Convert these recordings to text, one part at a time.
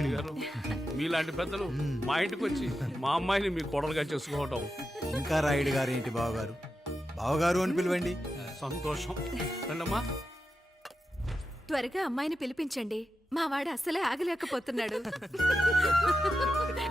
రాయుడు గారు. మీలాంటి పెద్దలు మా ఇంటికి వచ్చి మా అమ్మాయిని మీ కోడలుగా చేసుకోవటం. ఇంకా రాయుడు గారు ఏంటి బావగారు? బావగారు అని పిలవండి. సంతోషం. రండమ్మా. త్వరగా అమ్మాయిని పిలిపించండి. మా వాడు అసలే ఆగలేకపోతున్నాడు.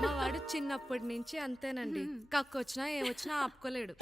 మా వాడు చిన్నప్పటి నుంచి అంతేనండి. కక్కొచ్చినా ఏమొచ్చినా ఆపుకోలేడు.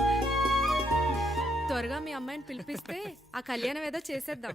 త్వరగా మీ అమ్మాయిని పిలిపిస్తే ఆ కళ్యాణం ఏదో చేసేద్దాం.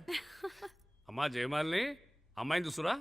అమ్మా జయమాలిని. అమ్మాయిని చూసురా.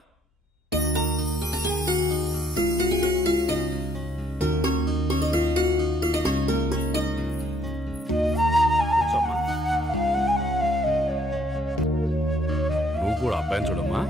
నువ్వు కూడా అబ్బాయిని చూడమ్మా.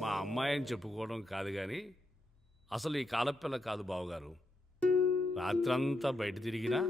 మా అమ్మాయి అని చెప్పుకోవడం కాదు కానీ అసలు ఈ కాలపిల్ల కాదు బావగారు. రాత్రంతా బయట తిరిగినా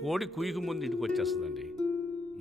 కోడి కుయ్యకు ముందు ఇంటికి వచ్చేస్తుందండి.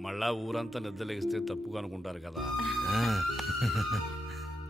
మళ్ళా ఊరంతా నిద్రలేగిస్తే తప్పుగా అనుకుంటారు కదా.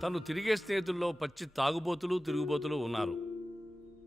తను తిరిగే స్నేహితుల్లో పచ్చి తాగుబోతులు తిరుగుబోతులు ఉన్నారు.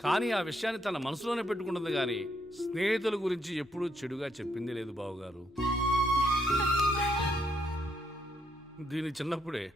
కానీ ఆ విషయాన్ని తన మనసులోనే పెట్టుకుంటుంది కానీ స్నేహితుల గురించి ఎప్పుడూ చెడుగా చెప్పింది లేదు బావగారు. దీని చిన్నప్పుడే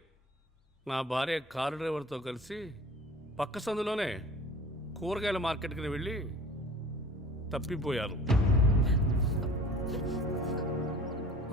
నా భార్య కారు డ్రైవర్తో కలిసి పక్క సందులోనే కూరగాయల మార్కెట్కి వెళ్ళి తప్పిపోయారు.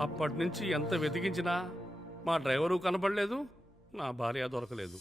అప్పటి నుంచి ఎంత వెతికించినా మా డ్రైవరు కనపడలేదు. నా భార్య దొరకలేదు.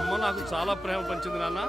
అమ్మ నాకు చాలా ప్రేమ పంచింది నాన్న.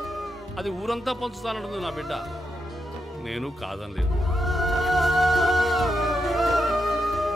అది ఊరంతా పంచుతానంటుంది నా బిడ్డ. నేను కాదనలేదు.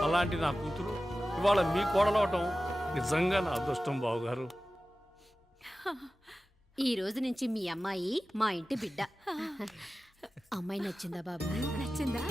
అలాంటి నా కూతురు ఇవాళ మీ కోడలవటం నిజంగా నా అదృష్టం బావగారు. ఈ రోజు నుంచి మీ అమ్మాయి మా ఇంటి బిడ్డ. అమ్మాయి నచ్చిందా బాబు? నచ్చిందా?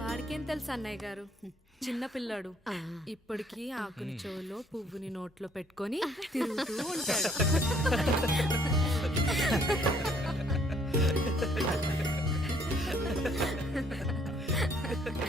వాడికేం తెలుసు అన్నయ్య గారు? చిన్న పిల్లాడు. ఆ. ఇప్పటికీ ఆకుని చెవులో పువ్వుని నోట్లో పెట్టుకొని తిరుగుతూ ఉంటాడు.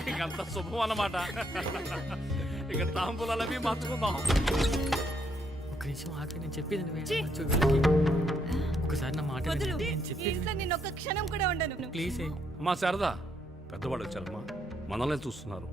ఇంకంత శుభం అన్నమాట. ఇక తాంబూలాలవి మార్చుకుందాం. ఒక నిమిషం ఆగి నేను చెప్పేది నువ్వే మంచిగా వెళ్ళకి. ఒకసారి నా మాట విను. నేను చెప్పేది నేను ఒక్క క్షణం కూడా ఉండను. ప్లీజ్. అమ్మా శారదా. పెద్దవాళ్ళు వచ్చారమ్మా. మనల్ని చూస్తున్నారు.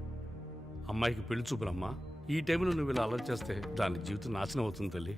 అమ్మాయికి పెళ్ళి చూపురమ్మా ఈ టైంలో నువ్వు ఇలా అలర్ట్ చేస్తే దాని జీవితం నాశనం అవుతుంది తల్లి.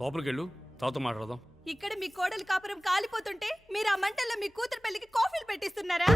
లోపలికి వెళ్ళు. తర్వాత మాట్లాడదాం. ఇక్కడ మీ కోడలు కాపురం కాలిపోతుంటే మీరు ఆ మంటల్లో మీ కూతురు పెళ్ళికి కాఫీలు పెట్టిస్తున్నారా?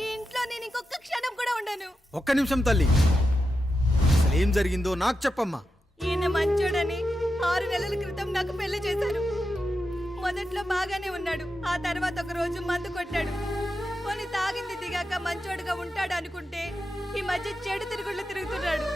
ఈ ఇంట్లో నేను ఇంకొక క్షణం కూడా ఉండను. ఒక్క నిమిషం తల్లి. అసలు ఏం జరిగిందో నాకు చెప్పమ్మా. మంచోడని ఆరు నెలల క్రితం నాకు పెళ్ళి చేశారు. మొదట్లో బాగానే ఉన్నాడు. ఆ తర్వాత ఒక రోజు మందు కొట్టాడు. కొన్ని తాగింది దిగాక మంచోడుగా ఉంటాడు అనుకుంటే ఈ మధ్య చెడు తిరుగుళ్ళు తిరుగుతున్నాడు.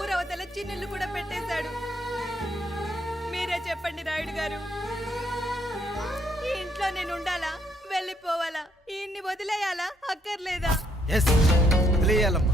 ఊరవతల చిన్నులు కూడా పెట్టేశాడు. మీరే చెప్పండి రాయుడు గారు. ఈ ఇంట్లో నేను ఉండాలా? వెళ్ళిపోవాలా? ఈయన్ని వదిలేయాలా? అక్కర్లేదా? ఎస్ వదిలేయాలమ్మా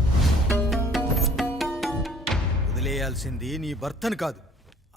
వదిలేయాల్సింది నీ భర్తను కాదు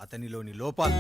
అతనిలోని లోపాలు.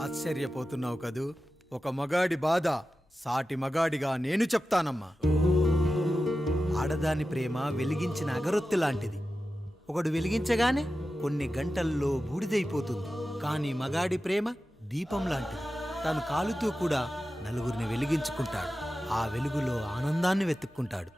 ఆశ్చర్యపోతున్నావు కదూ? ఒక మగాడి బాధ సాటి మగాడిగా నేను చెప్తానమ్మా. ఆడదాని ప్రేమ వెలిగించిన అగరొత్తి లాంటిది. ఒకడు వెలిగించగానే కొన్ని గంటల్లో బూడిదైపోతుంది. కానీ మగాడి ప్రేమ దీపం లాంటిది. తాను కాలుతూ కూడా నలుగురిని వెలిగించుకుంటాడు. ఆ వెలుగులో ఆనందాన్ని వెతుక్కుంటాడు.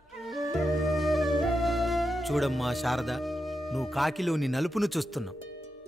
చూడమ్మా శారద. నువ్వు కాకిలోని నలుపును చూస్తున్నావు.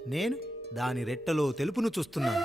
నేను దాని రెట్టలో తెలుపును చూస్తున్నాను.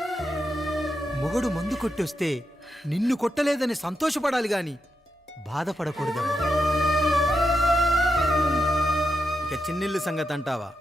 మొగడు మందు కొట్టొస్తే నిన్ను కొట్టలేదని సంతోషపడాలి గాని బాధపడకూడదమ్మా. ఇక చిన్నిల్లు సంగతి అంటావా?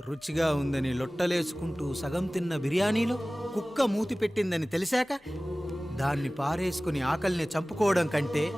రుచిగా ఉందని లొట్టలేసుకుంటూ సగం తిన్న బిర్యానీలో కుక్క మూతి పెట్టిందని తెలిసాక దాన్ని పారేసుకుని ఆకలిని చంపుకోవడం కంటే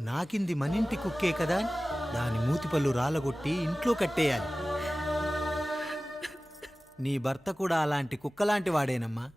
నాకింది మనింటి కుక్కే కదా అని దాని మూతిపళ్ళు రాలగొట్టి ఇంట్లో కట్టేయాలి. నీ భర్త కూడా అలాంటి కుక్కలాంటి వాడేనమ్మా.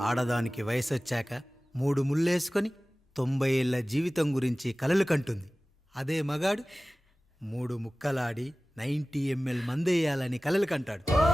ఆడదానికి వయసొచ్చాక మూడు ముళ్ళేసుకొని తొంభై ఏళ్ళ జీవితం గురించి కలలు కంటుంది. అదే మగాడు మూడు ముక్కలాడి నైంటీ ఎంఎల్ మందేయాలని కలలు కంటాడు.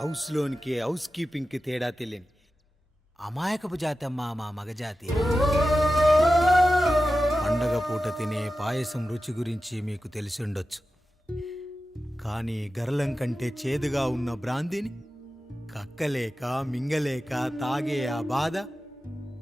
హౌస్లోనికి హౌస్ కీపింగ్కి తేడా తెలియని అమాయకపు జాతి అమ్మా మా మగజాతి పండగ పూట తినే పాయసం రుచి గురించి మీకు తెలిసి ఉండొచ్చు. కానీ గరళం కంటే చేదుగా ఉన్న బ్రాందీని కక్కలేక మింగలేక తాగే ఆ బాధ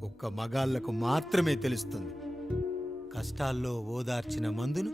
ఒక్క మగాళ్ళకు మాత్రమే తెలుస్తుంది. కష్టాల్లో ఓదార్చిన మందును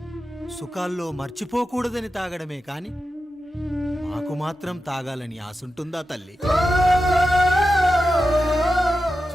సుఖాల్లో మర్చిపోకూడదని తాగడమే కానీ నాకు మాత్రం తాగాలని ఆశుంటుందా తల్లి?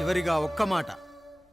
చివరిగా ఒక్క మాట.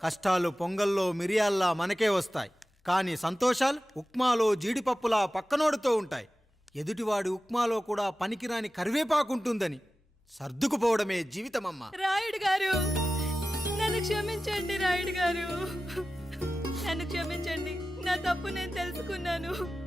కష్టాలు పొంగల్లో మిరియాల్లా మనకే వస్తాయి. కానీ సంతోషాలు ఉప్మాలో జీడిపప్పులా పక్కనోడుతో ఉంటాయి. ఎదుటివాడి ఉప్మాలో కూడా పనికిరాని కరివేపాకుంటుందని సర్దుకుపోవడమే జీవితమమ్మా. రాయుడు గారు నన్ను క్షమించండి రాయుడు గారు. నన్ను క్షమించండి. నా తప్పు నేను తెలుసుకున్నాను.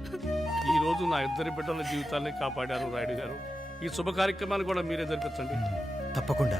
ఈ రోజు నా ఇద్దరి బిడ్డల జీవితాన్ని కాపాడారు రాయుడు గారు. ఈ శుభ కార్యక్రమాన్ని కూడా మీరే జరిపించండి. తప్పకుండా.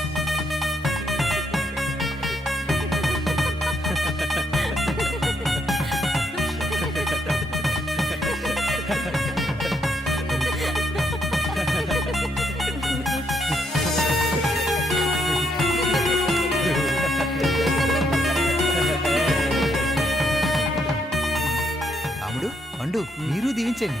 దీవించండి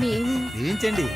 మేము దీవించండి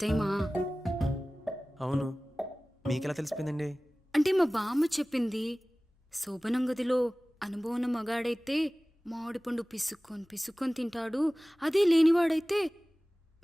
ఫస్ట్ టైమా? అవును. మీకెలా తెలిసిపోయిందండి? అంటే మా బామ్మ చెప్పింది శోభనం గదిలో అనుభవం మగాడైతే మామిడి పండు పిసుక్కొని పిసుక్కొని తింటాడు అదే లేనివాడైతే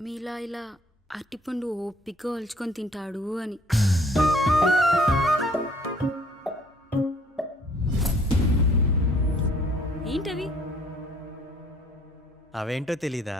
మీలా ఇలా అరటిపండు ఓపిగ్గా ఒలుచుకొని తింటాడు అని. ఏంటవి అవేంటో తెలీదా?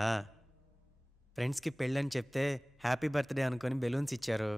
ఫ్రెండ్స్కి పెళ్ళని చెప్తే హ్యాపీ బర్త్డే అనుకొని బెలూన్స్ ఇచ్చారు.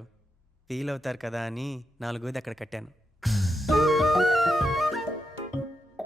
ఫీల్ అవుతారు కదా అని నాలుగోది అక్కడ కట్టాను.